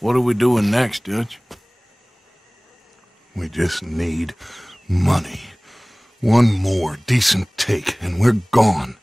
What are we doing next, Dutch? We just need money. One more decent take, and we're gone.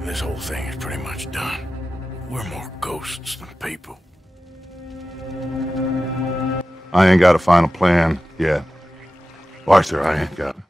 This whole thing is pretty much done. We're more ghosts than people. I ain't got a final plan yet. Arthur, I ain't got it.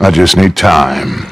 I just need time.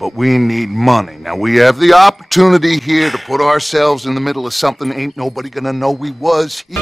But we need money. Now, we have the opportunity here to put ourselves in the middle of something ain't nobody gonna know we was here.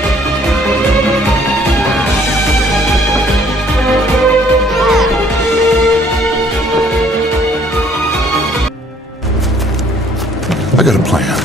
I got a plan.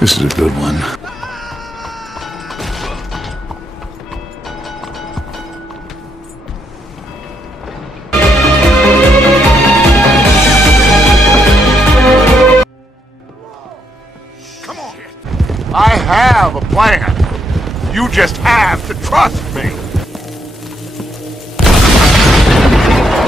This is a good one. I have a plan. You just have to trust me.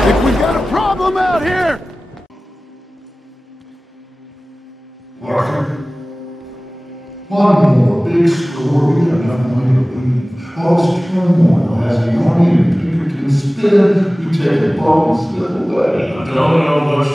Think we got a problem out here? Arthur, one more big score. We got enough money to leave. All this turmoil has the army and Pinkerton. Instead, we take a bump and slip away. I don't know what to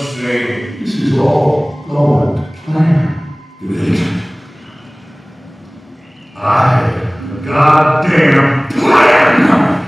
I am the goddamn plan!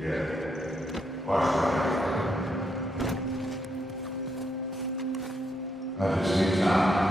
yeah. Watch. I just need time.